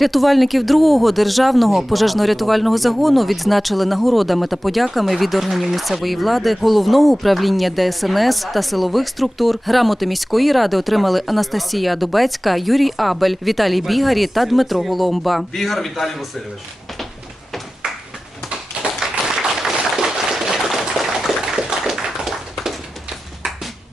Рятувальників другого державного пожежно-рятувального загону відзначили нагородами та подяками від органів місцевої влади, головного управління ДСНС та силових структур. Грамоти міської ради отримали Анастасія Дубецька, Юрій Абель, Віталій Бігарі та Дмитро Голомба. Бігар Віталій Васильович.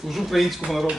Служу українському народу.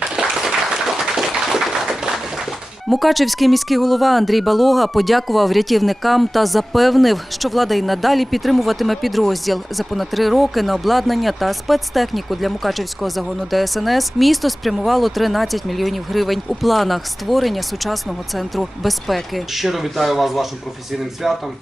Мукачевський міський голова Андрій Балога подякував рятівникам та запевнив, що влада й надалі підтримуватиме підрозділ. За понад три роки на обладнання та спецтехніку для Мукачевського загону ДСНС місто спрямувало 13 мільйонів гривень у планах створення сучасного центру безпеки. Щиро вітаю вас з вашим професійним святом.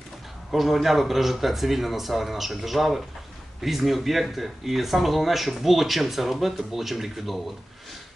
Кожного дня ви бережете цивільне населення нашої держави, різні об'єкти. І саме головне, щоб було чим це робити, було чим ліквідовувати.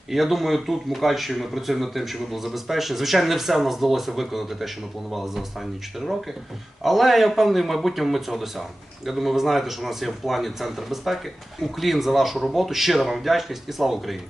І я думаю, тут Мукачі ми працюємо над тим, щоб ви були забезпечені. Звичайно, не все в нас вдалося виконати те, що ми планували за останні 4 роки. Але я впевнений, в майбутньому ми цього досягнемо. Я думаю, ви знаєте, що в нас є в плані центр безпеки. Уклін за вашу роботу, щира вам вдячність і слава Україні!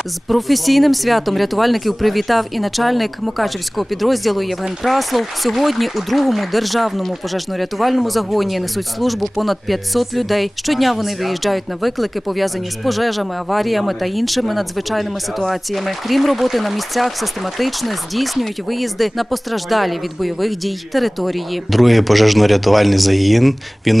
З професійним святом рятувальників привітав і начальник Мукачевського підрозділу Євген Праслов. Сьогодні у другому державному пожежно-рятувальному загоні несуть службу понад 500 людей. Щодня вони виїжджають на виклики, пов'язані з пожежами, аваріями та іншими надзвичайними ситуаціями. Крім роботи на місцях, систематично здійснюють виїзди на постраждалі від бойових дій території. Другий пожежно-рятувальний загін. Він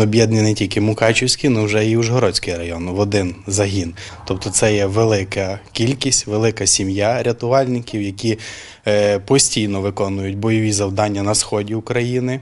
об'єднаний не тільки Мукачівський, але вже і Ужгородський район в один загін. Тобто це є велика кількість, велика сім'я рятувальників, які е, постійно виконують бойові завдання на сході України.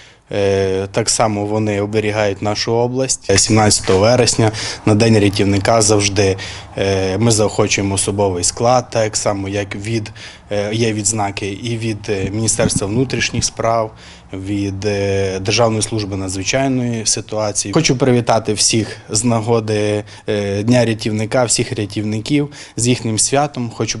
Е, Так само вони оберігають нашу область. 17 вересня на День рятівника завжди е, ми заохочуємо особовий склад, так само як від е, є відзнаки і від е, Міністерства внутрішніх справ, від е, Державної служби надзвичайної ситуації. Хочу привітати всіх з нагоди е, Дня рятівника, всіх рятівників з їхнім святом. Хочу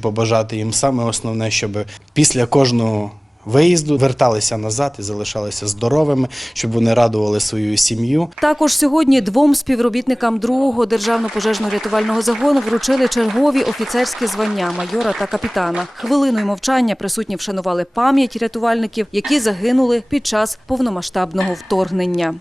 побажати їм саме основне, щоб після кожного виїзду верталися назад і залишалися здоровими, щоб вони радували свою сім'ю. Також сьогодні двом співробітникам другого державно-пожежно-рятувального загону вручили чергові офіцерські звання майора та капітана. Хвилиною мовчання присутні вшанували пам'ять рятувальників, які загинули під час повномасштабного вторгнення.